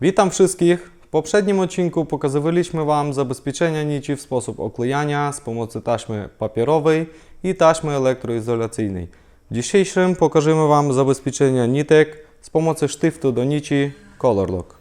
Witam wszystkich. W poprzednim odcinku pokazywaliśmy Wam zabezpieczenia nici w sposób oklejania z pomocą taśmy papierowej i taśmy elektroizolacyjnej. W dzisiejszym pokażemy Wam zabezpieczenia nitek z pomocą sztyftu do nici Color Lock.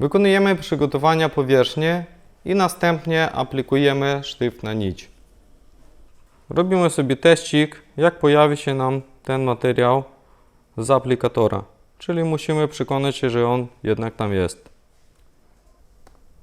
Wykonujemy przygotowania powierzchni i następnie aplikujemy sztyft na nić. Robimy sobie teścik, jak pojawi się nam ten materiał z aplikatora. Czyli musimy przekonać się, że on jednak tam jest.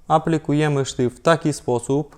Aplikujemy sztyf w taki sposób,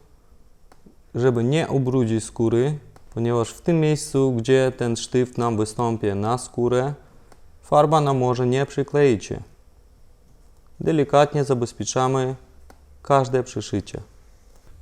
żeby nie ubrudzić skóry, ponieważ w tym miejscu, gdzie ten sztyft nam wystąpi na skórę, farba nam może nie przykleić się. Delikatnie zabezpieczamy każde przyszycie.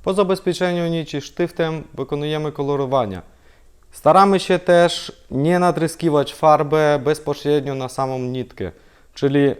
Po zabezpieczeniu nici sztyftem wykonujemy kolorowania. Staramy się też nie natryskiwać farbę bezpośrednio na samą nitkę, czyli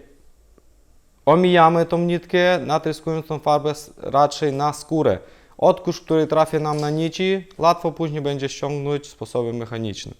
omijamy tą nitkę, natryskując tą farbę raczej na skórę. Odkurz, który trafia nam na nici, łatwo później będzie ściągnąć sposobem mechanicznym.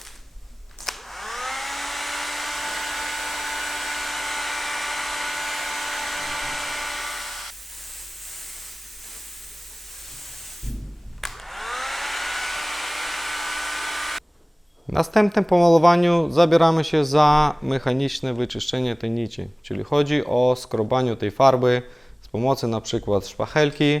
Następnym po malowaniu zabieramy się za mechaniczne wyczyszczenie tej nici, czyli chodzi o skrobaniu tej farby z pomocą na przykład szpachelki,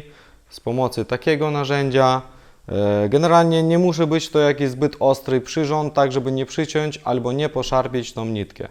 z pomocą takiego narzędzia. E, Generalnie nie musi być to jakiś zbyt ostry przyrząd, tak żeby nie przyciąć albo nie poszarpieć tą nitkę.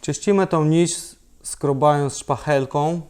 Czyścimy tą nić skrobając szpachelką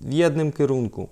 w jednym kierunku.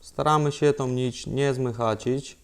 Staramy się tą nić nie zmychacić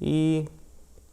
i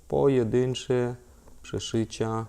pojedyncze przeszycia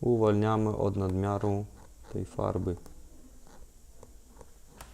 uwalniamy od nadmiaru tej farby.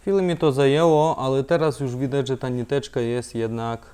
Chwilę mi to zajęło, ale teraz już widać, że ta niteczka jest jednak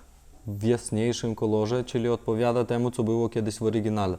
w jasniejszym kolorze, czyli odpowiada temu, co było kiedyś w oryginale.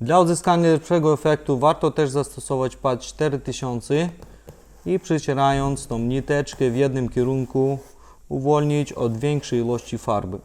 Dla uzyskania lepszego efektu warto też zastosować pad 4000 i przycierając tą niteczkę w jednym kierunku uwolnić od większej ilości farby.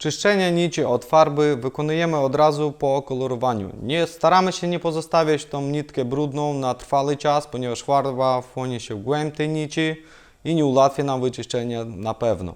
Czyszczenie nici od farby wykonujemy od razu po kolorowaniu. Nie, staramy się nie pozostawiać tą nitkę brudną na trwały czas, ponieważ farba wchłonie się w głęb tej nici i nie ułatwi nam wyczyszczenia na pewno.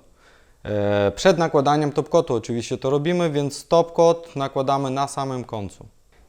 E, przed nakładaniem topcoatu oczywiście to robimy, więc topcoat nakładamy na samym końcu.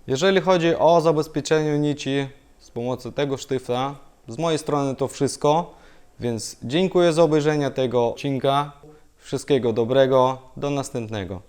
Jeżeli chodzi o zabezpieczenie nici z pomocą tego sztyfta, z mojej strony to wszystko, więc dziękuję za obejrzenie tego odcinka. Wszystkiego dobrego, do następnego.